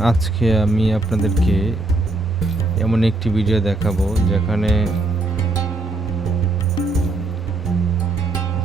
আজকে আমি আপনাদেরকে এমন একটি ভিডিও দেখাবো যেখানে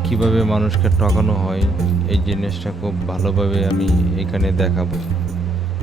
কীভাবে মানুষকে ঠকানো হয়, এই জিনিসটা খুব ভালোভাবে আমি এখানে দেখাবো।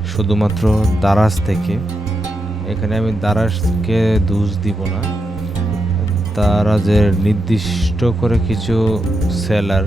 শুধুমাত্র দারাজ থেকে। এখানে আমি দারাজকে দোষ দিব না। দারাজের নির্দিষ্ট করে কিছু সেলার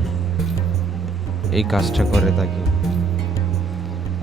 এই কাজটা করে থাকে।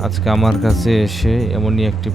আজকে আমার কাছে এসে এমনই একটি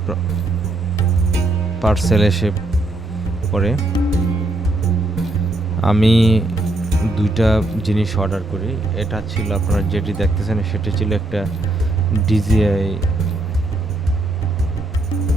পার্সেল এসে পড়ে। আমি দুইটা জিনিস অর্ডার করি। এটা ছিল আপনারা যেটি দেখতেছেন, সেটা ছিল একটা ডিজিআই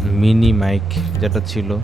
মিনি মাইক যেটা ছিল।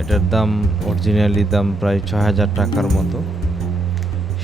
এটার দাম অরিজিনালি দাম প্রায় ছ হাজার টাকার মতো।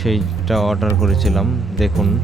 সেইটা অর্ডার করেছিলাম। দেখুন।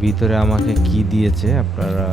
ভিতরে আমাকে কি দিয়েছে আপনারা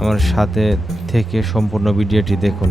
আমার সাথে থেকে সম্পূর্ণ ভিডিওটি দেখুন।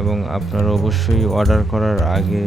এবং আপনারা অবশ্যই অর্ডার করার আগে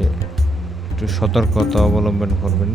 একটু সতর্কতা অবলম্বন করবেন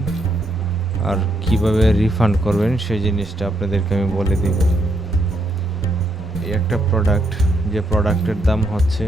আর কীভাবে রিফান্ড করবেন সেই জিনিসটা আপনাদেরকে আমি বলে দেব। এই একটা প্রোডাক্ট যে প্রোডাক্টের দাম হচ্ছে,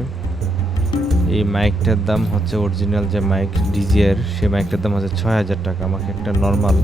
এই মাইকটার দাম হচ্ছে অরিজিনাল যে মাইক ডিজিএর সেই মাইকটার দাম হচ্ছে ছয় হাজার টাকা। আমাকে একটা নর্মাল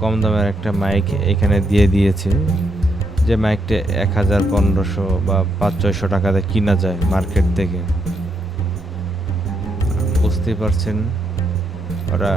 কম দামের একটা মাইক এখানে দিয়ে দিয়েছে, যে মাইকটা এক হাজার পনেরোশো বা পাঁচ ছয়শো টাকাতে কিনা যায় মার্কেট থেকে। বুঝতেই পারছেন ওরা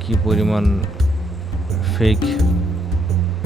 কি পরিমাণ ফেক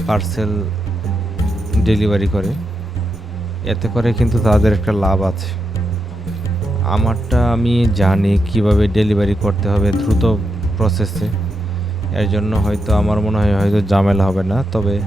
পার্সেল ডেলিভারি করে। এতে করে কিন্তু তাদের একটা লাভ আছে। আমারটা আমি জানি কীভাবে ডেলিভারি করতে হবে দ্রুত প্রসেসে এর জন্য হয়তো আমার মনে হয় হয়তো ঝামেলা হবে না। তবে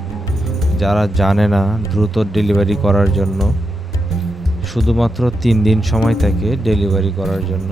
যারা জানে না, দ্রুত ডেলিভারি করার জন্য, শুধুমাত্র তিন দিন সময় থাকে ডেলিভারি করার জন্য।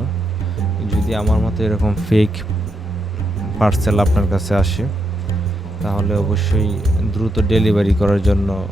যদি আমার মতো এরকম ফেক পার্সেল আপনার কাছে আসে, তাহলে অবশ্যই দ্রুত ডেলিভারি করার জন্য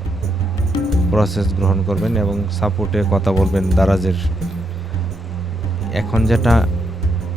প্রসেস গ্রহণ করবেন এবং সাপোর্টে কথা বলবেন দারাজের। এখন যেটা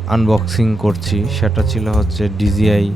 আনবক্সিং করছি, সেটা ছিল হচ্ছে DJI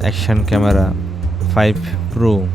action camera five pro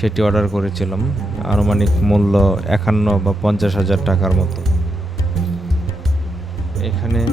সেটি অর্ডার করেছিলাম। আনুমানিক মূল্য একান্ন বা পঞ্চাশ হাজার টাকার মতো। এখানে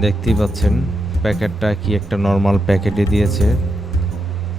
দেখতেই পাচ্ছেন প্যাকেটটা কি একটা নর্মাল প্যাকেটে দিয়েছে।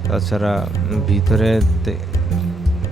তাছাড়া ভিতরে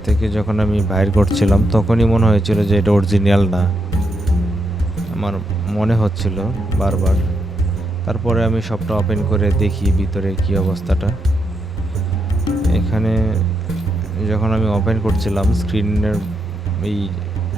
থেকে যখন আমি বাইর করছিলাম তখনই মনে হয়েছিল যে এটা অরিজিনাল না। আমার মনে হচ্ছিল বারবার। তারপরে আমি সবটা ওপেন করে দেখি ভিতরে কি অবস্থাটা। এখানে যখন আমি ওপেন করছিলাম স্ক্রিনের এই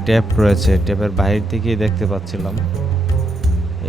ট্যাপ রয়েছে ট্যাপের বাইরে থেকেই দেখতে পাচ্ছিলাম।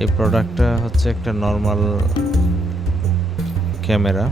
এই প্রোডাক্টটা হচ্ছে একটা নর্মাল ক্যামেরা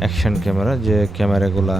অ্যাকশন ক্যামেরা যে ক্যামেরাগুলা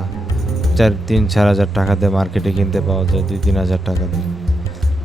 চার, তিন, চার হাজার টাকা দিয়ে মার্কেটে কিনতে পাওয়া যায়, দুই, তিন হাজার টাকা দিয়ে।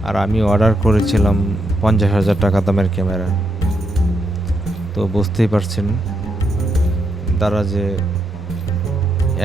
আর আমি অর্ডার করেছিলাম পঞ্চাশ হাজার টাকা দামের ক্যামেরা তো বুঝতেই পারছেন তারা যে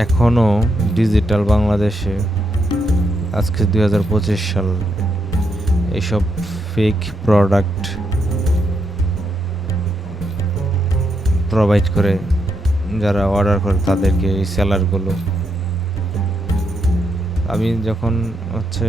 এখনও ডিজিটাল বাংলাদেশে আজকে দুই হাজার পঁচিশ সাল এইসব ফেক প্রোডাক্ট প্রোভাইড করে যারা অর্ডার করে তাদেরকে এই সেলারগুলো আমি যখন হচ্ছে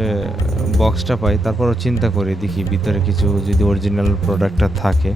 বক্সটা পাই, তারপরও চিন্তা করি, দেখি ভিতরে কিছু যদি অরিজিনাল প্রোডাক্টটা থাকে।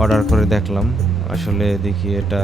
অর্ডার করে দেখলাম। আসলে দেখি এটা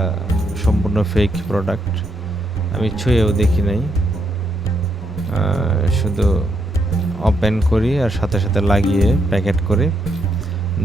সম্পূর্ণ ফেক প্রোডাক্ট আমি ছুঁয়েও দেখি নাই। শুধু ওপেন করি আর সাথে সাথে লাগিয়ে প্যাকেট করে।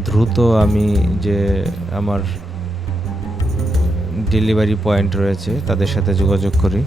দ্রুত আমি যে আমার ডেলিভারি পয়েন্ট রয়েছে, তাদের সাথে যোগাযোগ করি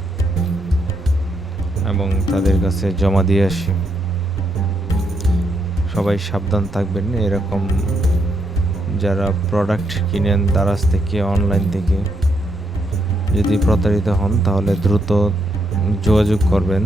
এবং তাদের কাছে জমা দিয়ে আসি। সবাই সাবধান থাকবেন, এরকম যারা প্রোডাক্ট কিনেন দারাজ থেকে অনলাইন থেকে যদি প্রতারিত হন, তাহলে দ্রুত যোগাযোগ করবেন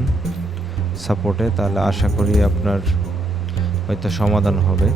সাপোর্টে তাহলে আশা করি আপনার হয়তো সমাধান হবে।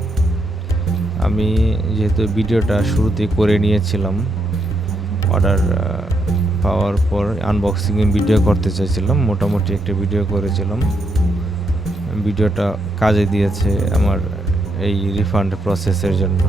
আমি যেহেতু ভিডিওটা শুরুতেই করে নিয়েছিলাম অর্ডার পাওয়ার পর আনবক্সিংয়ের ভিডিও করতে চাইছিলাম, মোটামুটি একটা ভিডিও করেছিলাম। ভিডিওটা কাজে দিয়েছে আমার এই রিফান্ড প্রসেসের জন্য।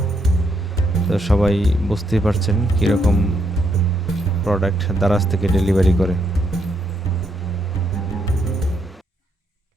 তো সবাই বুঝতেই পারছেন কীরকম প্রোডাক্ট দারাজ থেকে ডেলিভারি করে।